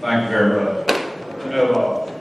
you very much. You know, uh,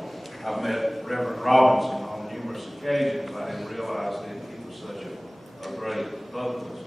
I've met Reverend Robinson on numerous occasions. I didn't realize that he was such a, a great vocalist.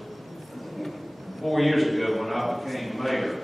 Four years ago, when I became mayor,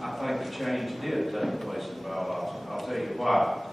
I think the change did take place in Valdosta. I'll tell you why.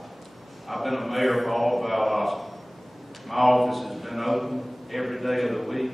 I've been a mayor for all of Valdosta. My office has been open every day of the week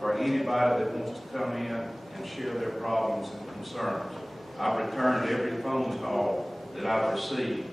for anybody that wants to come in and share their problems and concerns. I've returned every phone call that I've received,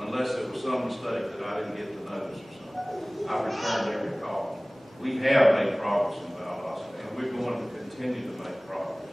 unless there was some mistake that I didn't get the notice or something. I've returned every call. We have made progress in Valdosta, and we're going to continue to make progress.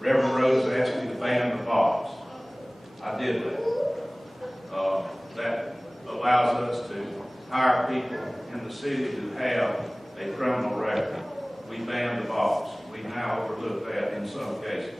Reverend Rose asked me to ban the box. I did that. Uh, That allows us to hire people in the city who have a criminal record. We banned the box. We now overlook that in some cases.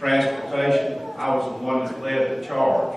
Transportation, I was the one that led the charge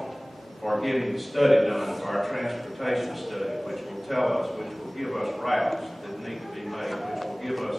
for getting the study done for our transportation study, which will tell us, which will give us routes that need to be made, which will give us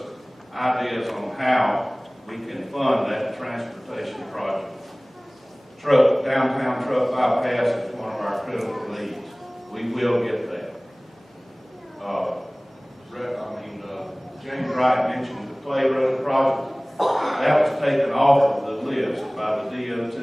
ideas on how we can fund that transportation project. Truck, downtown truck bypass is one of our critical needs. We will get that. Uh, I mean, uh, James Wright mentioned the Clay Road project. That was taken off of list by the DOT.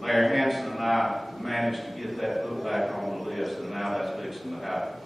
Mayor Hanson and I managed to get that put back on the list, and now that's fixing to happen.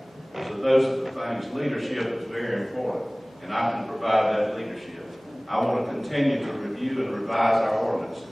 So those are the things, leadership is very important, and I can provide that leadership. I want to continue to review and revise our ordinances.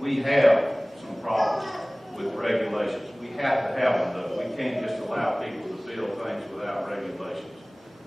We have some problems with regulations. We have to have them, though. We can't just allow people to build things without regulations.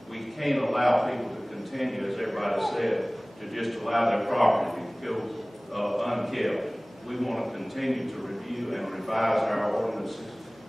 We can't allow people to continue, as everybody said, to just allow their property to go uh, unkept. We want to continue to review and revise our ordinances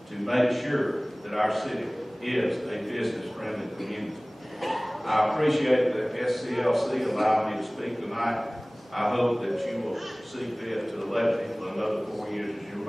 to make sure that our city is a business-friendly community. I appreciate that SCLC allowed me to speak tonight. I hope that you will see fit to elect people another four years as your